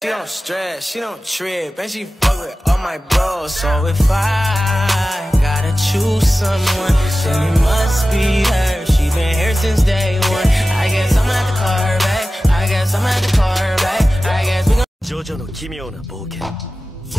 She don't stress, she don't trip, and she fuck with all my bros. So if I gotta choose someone, then it must be her. She been here since day one. I guess I'ma have to call her back. I guess I'ma have to call her back. I guess we gon' ジョジョの奇妙な冒険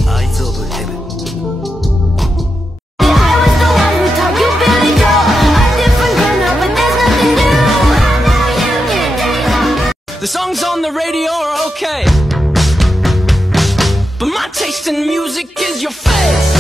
アイズ・オブ・ヘブン I was the one who taught you Billy Joe. A different girl now, but there's nothing new. The songs on the radio are okay. In music is your face.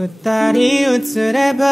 二人映れば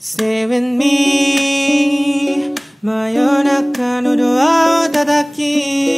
Stay with me 真夜中のドアを叩き